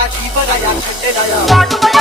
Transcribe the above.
But I am